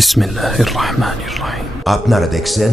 বিসমিল্লাহ রহমান রহিম আপনারা দেখছেন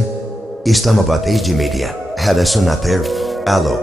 ইসলামাবাদ এইচডি মিডিয়া হ্যালো সোনাতের আলো।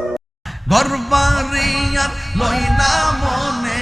গর্বারে আর লয়না মনে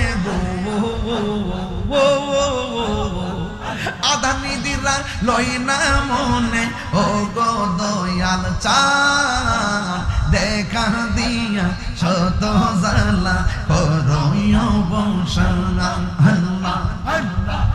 আধানি দিরা লয়না মনে ও গো দয়াল চান দেখা দিয়া শত জালা করয় বংশান আল্লাহ আল্লাহ।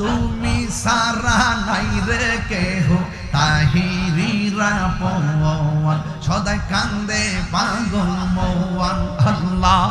তুমি সারা নাই রে কেহ তাহিরিরা পওয়ান, সদাই কান্দে পাগল মওয়ান। আল্লাহ,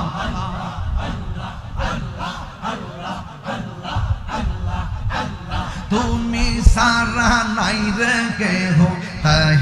তুমি সারা নাই রে কেহ তাহিরিরা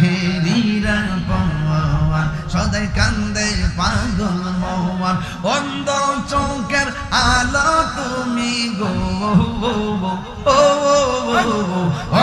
oh, oh, oh.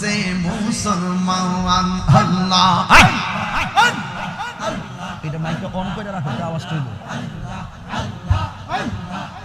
হইছে মুসলমান আল্লাহ। এটা মাইকটা অন করে রাখো আওয়াজ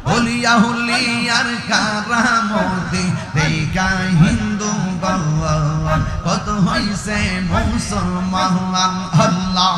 হলিয়া হলিয়ার কারামতি দেখা হিন্দু বন কত হইছে মুসলমান? আল্লাহ।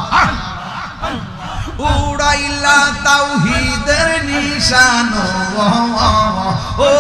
উড়াইলা তাওহীদের নিশান। ও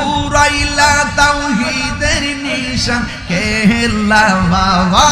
উড়াইলা তাওহীদের নিশান। কেলা বাবা,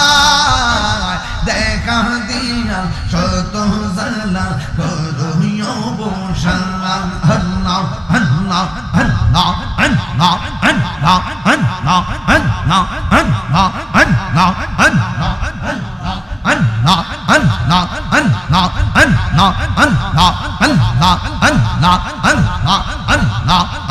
দেখা দিয়া শত জালা করুয় বসান। আল্লাহ আল্লাহ আল্লাহ আল্লাহ আল্লাহ আল্লাহ আল্লাহ আল্লাহ আল্লাহ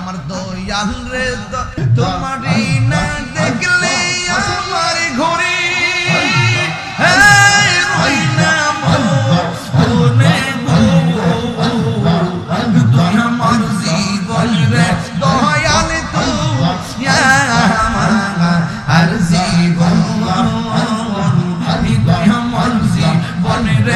আমার দয়াল রে তোমারই না দেখলে আমার ঘরে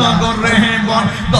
নগরে বন্ধ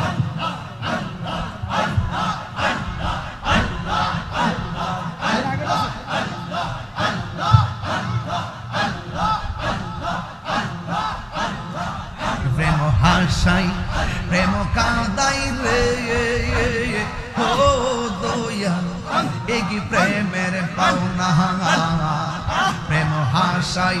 ভাই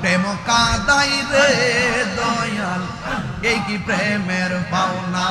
প্রেম কাদাই রে দয়াল। এই কি প্রেমের পাওনা?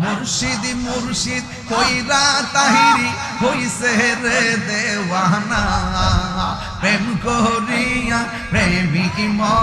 মুর্শিদি, মুর্শিদ কইরা তাহিরি হইছে রে দেওয়ানা। প্রেম করিয়া প্রেমিক মা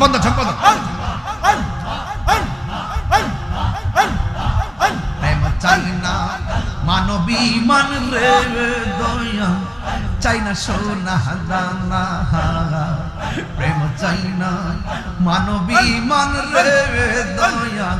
বন্ধ চোখ বন্ধ। চাই না, মানবী মান রে দয়া। চাই না সোনা, দানা। প্রেম চাই না, মানবী মান রে দয়া।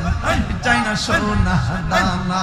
চাই না সোনা, দানা।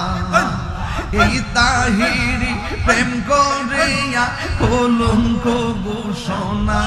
এই তাহিরি প্রেম করিয়া কলঙ্ক ঘোষণা।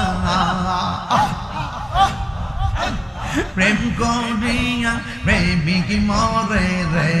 প্রেম করিয়া প্রেমিক মরে রে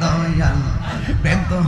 দয়াল। প্রেম তো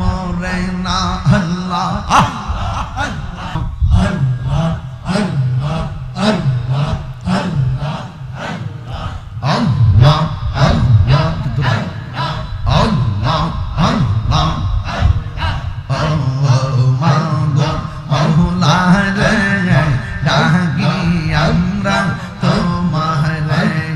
মরে না আল্লাহ।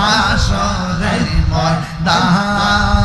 হাসরের ময়দান।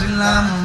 in love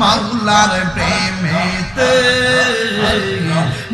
মাগুলার প্রেমেতে।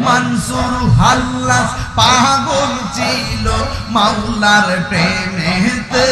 মনসুর হাল্লাস পাগল ছিল মাওলার প্রেমেতে।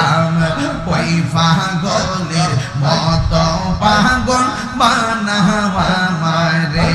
আম ওই পাগলের মত পাগল বানাওয়া মারে।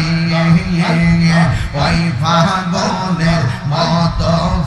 ওই পাগলের মত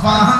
পাগল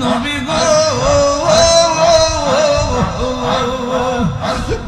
নবী গো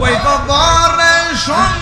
ওই কবরে শোন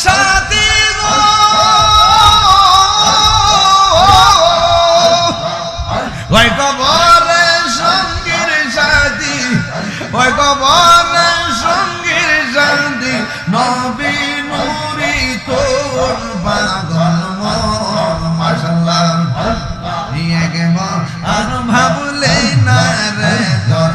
Sasha.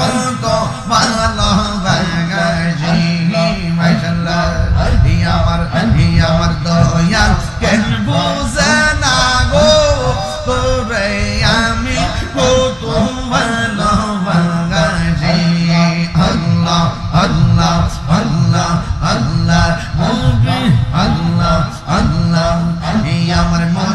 বন্ধ মান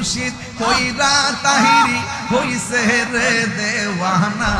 মুর্শিদ কইরা তাহিরি, হইছে রে দেওয়ানা।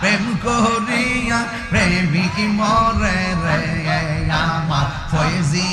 প্রেম করিয়া প্রেমিক মরে রে, আমার ফয়জি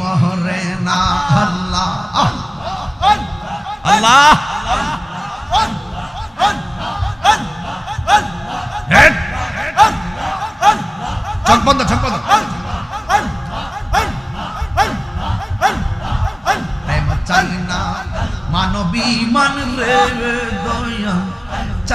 মরে না। আল্লাহ আল্লাহ হেড চোখ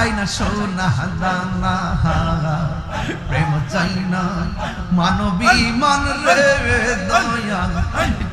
চাই না সোনা দানা প্রেম চাই না মানবী মান রে দয়া।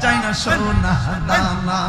চাই না সোনা দানা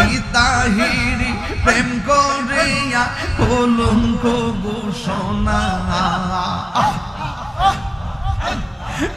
এই তাহিরি প্রেম করিয়া কলঙ্ক ঘোষণা।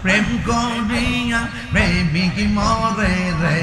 প্রেম করিয়া প্রেমিক মরে রে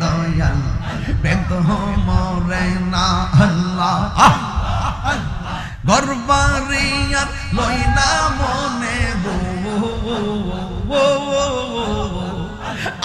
দয়াল। প্রেম তো মরে না, আল্লাহ। ঘরবারে আর লইনা মনে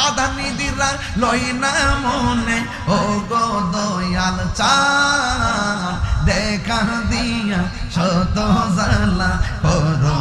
আধা নিদিরা লইনা মনে, ও গো দয়াল চান দেখা দিয়া শত জালা করো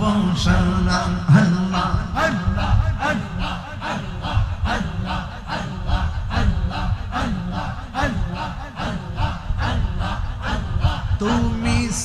বংশনা আল্লাহ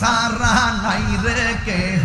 সারা নাই রে কেহ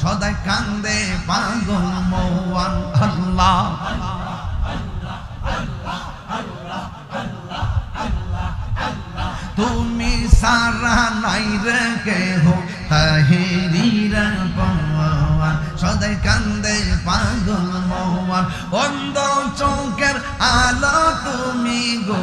সদাই কান্দে পাগল মওয়ান। আল্লাহ, তুমি সারা নাই রে কেহ তাহিরিরা পওয়ান, সদাই কান্দে পাগল মওয়ান। অন্ধ চৌকের আলো তুমি গো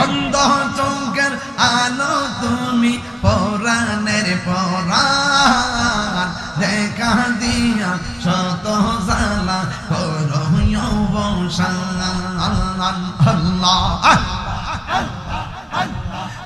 অন্ধ চৌকের আলো তুমি পরাণের পরাণ। দেখা দিয়া শত জালা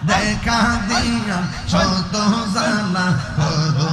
দেখা দিয়া শত জালা করো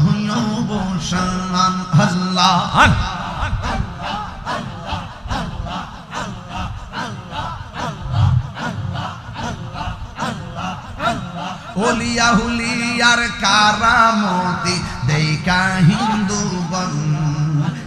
হলিয়া হুলিয়ার কারামতি দেখা হিন্দুগণ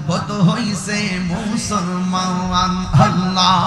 কত হইছে মুসলমান? আল্লাহ।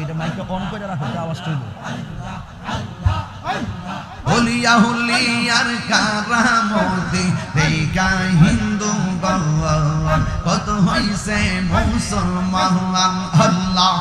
এটা মাইকটা অন করে রাখো আওয়াজ চলবে হলিয়া হুলিয়ার কারামতি দেখা হিন্দুগণ কত হইছে মুসলমান? আল্লাহ।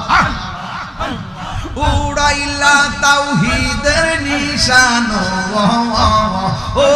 উড়াইলা তাওহীদের নিশান ও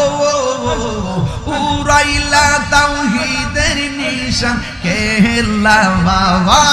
উড়াইলা তাওহীদের নিশান কেলা বাবা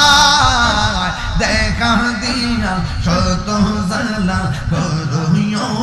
দেখা দিয়া শত জালা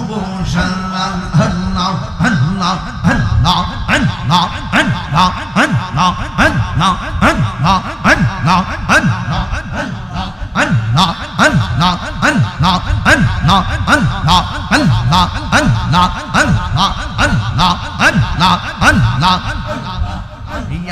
বসান আল্লাহ আল্লাহ আল্লাহ আল্লাহ আল্লাহ আল্লাহ আল্লাহ আল্লাহ আল্লাহ আল্লাহ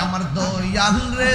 আমার দয়াল রে